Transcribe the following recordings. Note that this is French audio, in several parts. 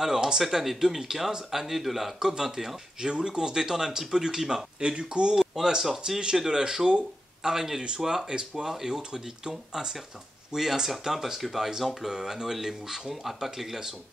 Alors, en cette année 2015, année de la COP21, j'ai voulu qu'on se détende un petit peu du climat. Et du coup, on a sorti chez Delachaux Araignée du soir, espoir et autres dictons incertains. Oui, incertains parce que par exemple, à Noël les moucherons, à Pâques les glaçons.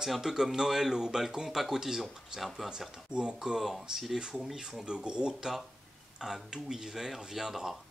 C'est un peu comme Noël au balcon, pas. C'est un peu incertain. Ou encore, si les fourmis font de gros tas, un doux hiver viendra.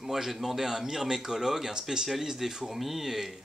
Moi j'ai demandé à un myrmécologue, un spécialiste des fourmis, et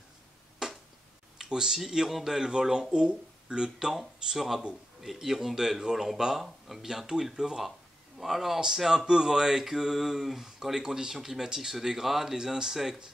aussi hirondelle volant haut, le temps sera beau. Et hirondelle volant bas, bientôt il pleuvra. Alors c'est un peu vrai que quand les conditions climatiques se dégradent, les insectes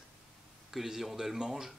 que les hirondelles mangent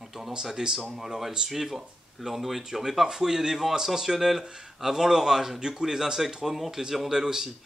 ont tendance à descendre, alors elles suivent leur nourriture. Mais parfois, il y a des vents ascensionnels avant l'orage. Du coup, les insectes remontent, les hirondelles aussi.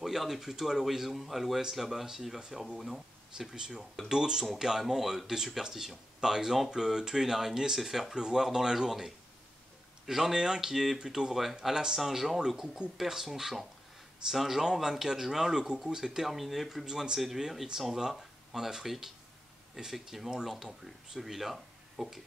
Regardez plutôt à l'horizon, à l'ouest, là-bas, s'il va faire beau, non? C'est plus sûr. D'autres sont carrément euh, des superstitions. Par exemple, euh, tuer une araignée, c'est faire pleuvoir dans la journée. J'en ai un qui est plutôt vrai. À la Saint-Jean, le coucou perd son chant. Saint-Jean, 24 juin, le coucou c'est terminé, plus besoin de séduire, il s'en va en Afrique. Effectivement, on l'entend plus. Celui-là, ok.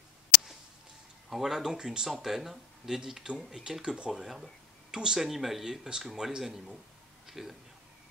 En voilà donc une centaine, des dictons et quelques proverbes, tous animaliers, parce que moi les animaux, je les bien.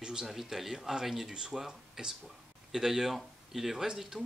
Et je vous invite à lire Araignée du soir, espoir. Et d'ailleurs, il est vrai ce dicton?